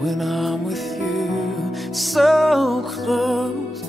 when I'm with you, so close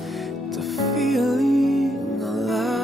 to feeling alive.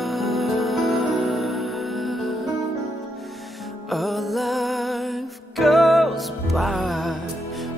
A life goes by,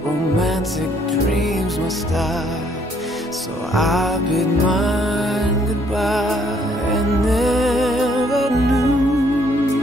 romantic dreams must die. So I bid mine goodbye and never knew.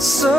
So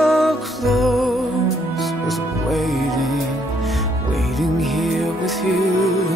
with you.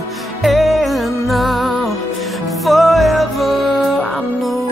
And now, forever, I know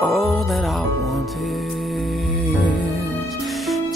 all that I want is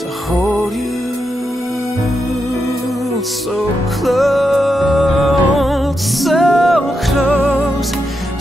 to hold you so close, so close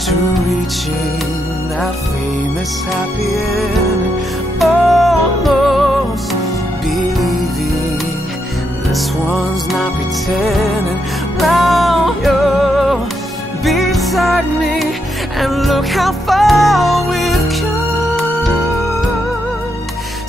to reaching that famous happy end.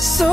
So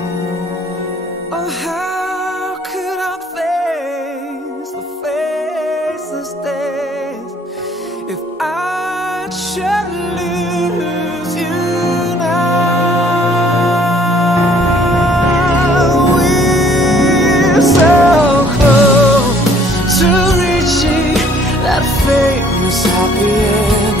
famous happy end.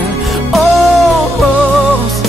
Almost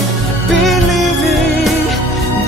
believing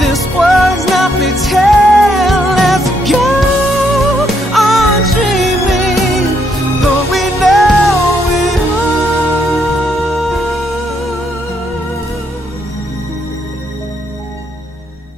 this was not pretend. Let's go on dreaming, though we know we are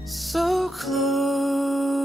so close,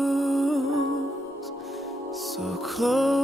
so close,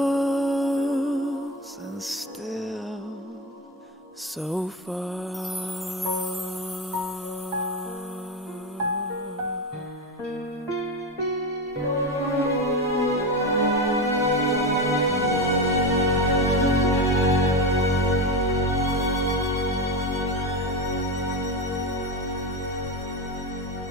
so far.